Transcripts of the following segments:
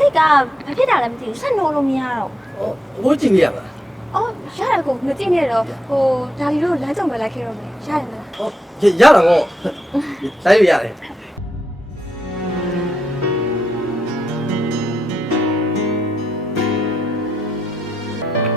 လေးကဘာဖြစ်တာလဲမသိဘူးဆက်နိုးလို့မရတော့ဟောဘိုးကြည့်ပြရမလားအော်ရတယ်ကိုမသိနေတော့ဟိုဒါလီတို့လမ်းကြုံပဲလိုက်ခဲ့တော့မယ်ရတယ်မလားဟောရရတာကောလိုက်ရရတယ်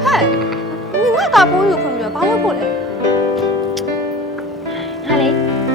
ဟဲ့နင်ကကပိုးယူခွင့်ပြီးတော့ဘာလို့ဖို့လဲဟာလေ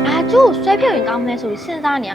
အာကျိုးဆွဲဖြုတ်ရင်ကောင်းမလဲဆိုပြီးစဉ်းစားနေရ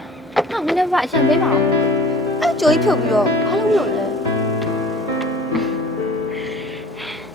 ဟာမင်းလည်းဘာအရှင်ပေးပါဦး အဲ့ကြိုးကြီးဖြုတ်ပြီးတော့ဘာလို့မလုပ်လဲ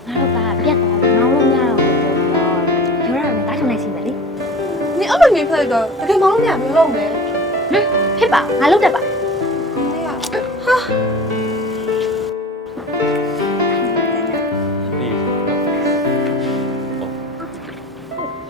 ငါတို့ကပြတ်သွားပြီမောင်းလို့မရတော့ဘူးဆိုတော့ရောရမယ်တားချုံလိုက်စီမယ်လေနင်အဲ့လိုမျိုးဖြုတ်တော့တကယ်မောင်းလို့မရဘူးလို့မယ်ဟမ်ဖြစ်ပါငါလုပ်တတ်ပါနင်ကဟာ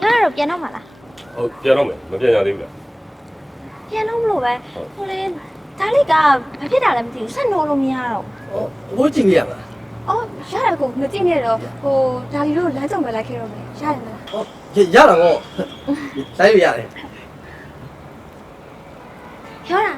ရောရတော့ပြန်တော့မှာလားဟုတ်ပြန်တော့မယ်မပြန်ရသေးဘူးလားပြန်တော့မလို့ပဲဟိုလေ ဒါလေးကဘာဖြစ်တာလဲမသိဘူးဆက်နိုးလို့မရတော့ဟောဘိုးကြည့်ပြရမလားအော်ရတယ်ကိုမသိနေတော့ဟိုဒါလီတို့လမ်းကြုံပဲလိုက်ခဲ့တော့မယ်ရတယ်မလားဟောရရတာကောလိုက်ရရတယ်ရောတာ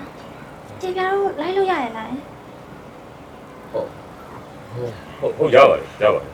ကျေပြားတို့လိုက်လို့ရရလားဟုတ်ဟုတ်ရပါတယ်ရပါတယ်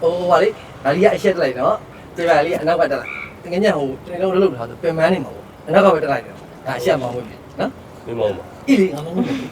ဟိုဟာလေဒါလေးကအရှက်တက်လိုက်နော်ကြည့်ပါလေးအနောက်ကတက်လိုက်တကယ်ညဟိုတင်လုံးလုံးထားဆိုပင်မန်းနေမှာပေါ့အနောက်ကပဲတက်လိုက်တယ် ဒါအရှက်မောင်းဝင်ပြီနော်မင်းမောင်းပါအေးလေငါမောင်းဝင်ပြီ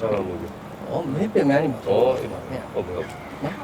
ဆောင်းလို့မဟုတ်ဘူးဟောမင်းပင်မန်းနေမှာဟောအေးပါဟုတ်ကဲ့ဟုတ်ကဲ့နော်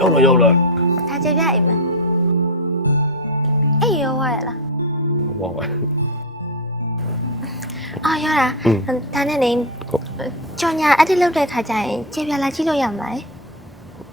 ရောက်တော့ရောက်လာ ဒါကျေပြအိမ်မအေးရောရလား ဟောပါ အော်ရောတာ อืม ဒါနဲ့နေကြော်ညာအဲ့ဒီလောက်တဲ့ခါကျရင်ကျေပြလာကြည့်လို့ရမှာလေ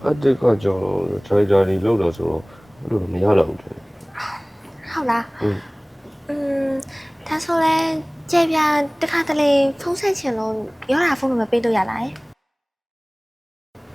အတိတ်ကကြောင့်ဒရိုက်တာတွေလောက်တော့ဆိုတော့ဘယ်လိုမရတော့ဘူး ဟုတ်လား อืม อืมဒါဆိုလဲကျေပြတခါတလေဖုန်းဆက်ချင်လို့ရောတာဖုန်းနံပါတ်ပေးလို့ရလား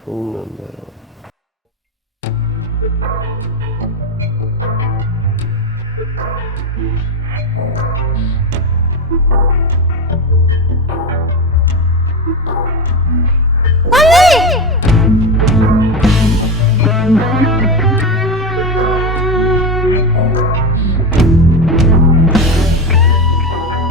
ဖုန်းနံပါတ် ဟ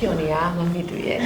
ပျော်နေတာမမီတူရဲ့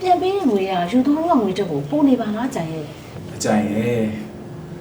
ပြန်ပေးတဲ့ငွေကယူသွားတော့ငွေတက်ကိုပို့နေပါလားကြာရဲ့အကြိုင်ရဲ့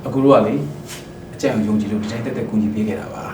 အကူတို့ကလေအကြိုင်ကိုယုံကြည်လို့ဒီတိုင်းတက်တက်ကူညီပေးခဲ့တာပါ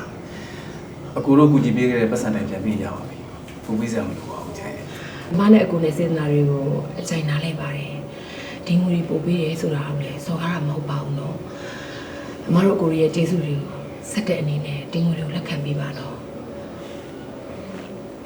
အကူတို့ကူညီပေးခဲ့တဲ့ပတ်စံတိုင်းပြန်ပေးရပါပြီပူပေးစရာမလိုပါဘူးအကြိုင်ရဲ့အမနဲ့အကူနဲ့စေတနာတွေကိုအကြိုင်နားလဲပါတယ် ဒီငွေတွေပို့ပေးတယ်ဆိုတာကိုလည်းစော်ကားတာမဟုတ်ပါဘူးနော်အမတို့အကူရဲ့ကျေးဇူးတွေကိုဆက်တဲ့အနေနဲ့ဒီငွေတွေကိုလက်ခံပေးပါတော့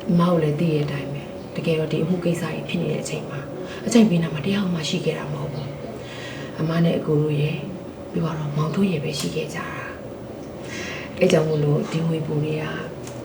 အမကိုလည်းသိရတဲ့အတိုင်းပဲတကယ်တော့ဒီအမှုကိစ္စကြီးဖြစ်နေတဲ့အချိန်မှာအကြိုင်ပေးနာမှာတရားမှရှိခဲ့တာမဟုတ်ဘူးအမနဲ့အကူတို့ရဲ့ပြီးတော့မောင်တို့ရဲ့ပဲရှိခဲ့ကြတာအဲကြောင့်မို့လို့ဒီငွေပို့တွေက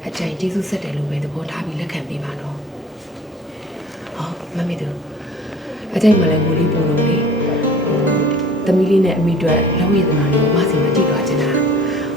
အကြိုင်ကျေးဇူးဆက်တယ်လို့ပဲသဘောထားပြီးလက်ခံပေးပါတော့ဟောမမေတို့ အကြိုက်မှလည်းငိုလေးပုံလုံးလေးဟိုသမီးလေးနဲ့အမိအတွက်လုံးရည်သမားလေးကိုမဆီမကြည့်သွားချင်တာ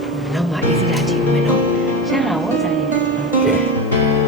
ဟိုနောက်မှအေးစီလာကြည့်ဦးမယ်နော်ရှင်းလာဝကြာရဲ့ကဲ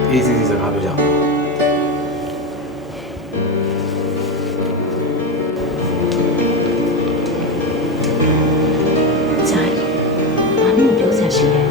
အေးစီစီစကားပြောကြအောင်ကြာရဲ့ဘာလို့ပြောစရာရှိလဲ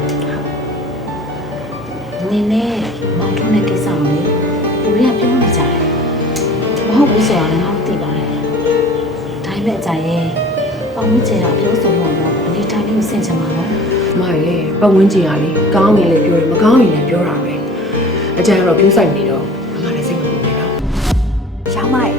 နင်းနဲ့မောင်ထုံးတဲ့ကိစ္စကိုလေလူတွေကပြောနေကြတယ်မဟုတ်ဘူးဆိုတာလည်းငါတို့သိပါတယ် ဒါပေမဲ့ကြာရဲ့ပေါင်းမချင်တာပြောဆိုလို့တော့အနေတိုင်းလေးကိုစင်ချင်ပါတော့အမရဲ့ပတ်ဝန်းကျင်ကလေကောင်းရင်လည်းပြောတယ်မကောင်းရင်လည်းပြောတာပဲအကြိုက်ကတော့ပြူးဆိုင်နေတော့အမလည်းစိတ်မပူနဲ့နော်ရောင်းမရဲ့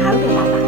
ငါတို့တော့လာပါ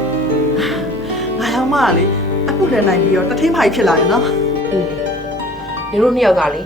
ငါရောက်မှလေအပုလည်းနိုင်ပြီးတော့တထင်းဖိုင်ဖြစ်လာရင်နော်အေးလေညီတို့နှစ်ယောက်ကလေ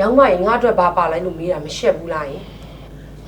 ရောင်းမရင်ငါအတွက်ဘာပါလိုက်လို့မေးတာမရှက်ဘူးလားယင်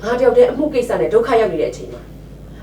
ငါတယောက်တည်းအမှုကိစ္စနဲ့ဒုက္ခရောက်နေတဲ့အချိန်မှာ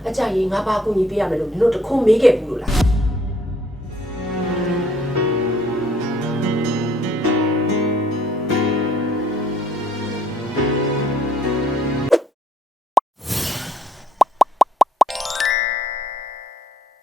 အကြရင်ငါဘာကူညီပေးရမယ်လို့ညီတို့တခုမေးခဲ့ဘူးလို့လား